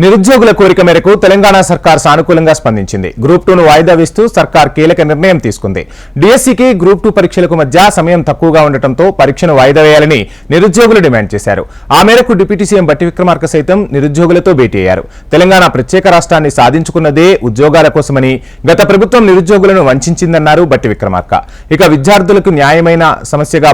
నిరుద్యోగుల కోరిక మేరకు తెలంగాణ సర్కార్ సానుకూలంగా స్పందించింది. గ్రూప్ టూను వాయిదా వేస్తూ సర్కార్ కీలక నిర్ణయం తీసుకుంది. డిఎస్సికి గ్రూప్ టూ పరీక్షలకు మధ్య సమయం తక్కువగా ఉండటంతో పరీక్షను వాయిదా వేయాలని నిరుద్యోగులు డిమాండ్ చేశారు. ఆ మేరకు డిప్యూటీ సీఎం బట్టి విక్రమార్క సైతం నిరుద్యోగులతో భేటీ అయ్యారు. తెలంగాణ ప్రత్యేక రాష్ట్రాన్ని సాధించుకున్నదే ఉద్యోగాల కోసమని గత ప్రభుత్వం నిరుద్యోగులను వంచిందన్నారు బట్టి విక్రమార్క. ఇక విద్యార్థులకు న్యాయమైన సమస్యగా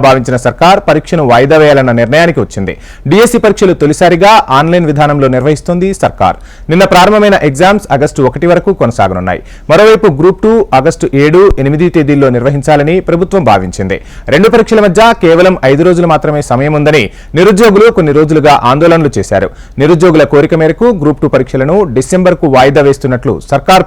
భావించిన సర్కార్ పరీక్షను వాయిదా వేయాలన్న నిర్ణయానికి వచ్చింది. డిఎస్సి పరీక్షలు తొలిసారిగా ఆన్లైన్ విధానంలో నిర్వహిస్తోంది సర్కార్. నిన్న ప్రారంభమైన ఎగ్జామ్స్ ఆగస్టు ఒకటి వరకు కొనసాగనున్నాయి. మరోవైపు గ్రూప్ టూ ఆగస్టు ఏడు ఎనిమిది తేదీల్లో నిర్వహించాలని ప్రభుత్వం భావించింది. రెండు పరీక్షల మధ్య కేవలం ఐదు రోజులు మాత్రమే సమయం ఉందని నిరుద్యోగులు కొన్ని రోజులుగా ఆందోళనలు చేశారు. నిరుద్యోగుల కోరిక మేరకు గ్రూప్ టూ పరీక్షలను డిసెంబర్కు వాయిదా వేస్తున్నట్లు సర్కార్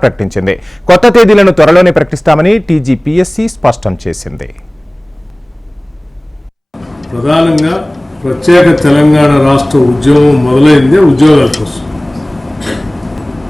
ప్రకటించింది. కొత్త తేదీలను త్వరలోనే ప్రకటిస్తామని టీజీపీఎస్సీ స్పష్టం చేసింది. ప్రధానంగా ప్రత్యేక తెలంగాణ రాష్ట్ర ఉద్యమం మొదలైందే ఉద్యోగాల కోసం.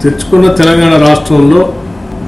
తెచ్చుకున్న తెలంగాణ రాష్ట్రంలో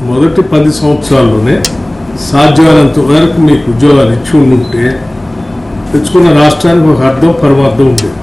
మొదటి పది సంవత్సరాల్లోనే సాధ్యమైనంత వరకు మీకు ఉద్యోగాలు ఇచ్చి ఉంటే తెచ్చుకున్న రాష్ట్రానికి ఒక అర్థం పరమార్థం ఉండేది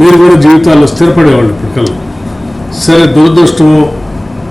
మీరు కూడా జీవితాల్లో స్థిరపడేవాళ్ళు పిల్లలు. సరే దురదృష్టము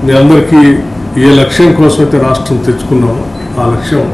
మీ అందరికీ ఏ లక్ష్యం కోసం అయితే రాష్ట్రం తెచ్చుకున్నామో ఆ లక్ష్యం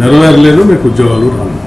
నెరవేరలేదు మీకు ఉద్యోగాలు రాలేదు.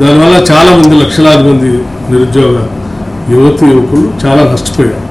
దానివల్ల చాలామంది లక్షలాది మంది నిరుద్యోగ యువతి యువకులు చాలా నష్టపోయారు.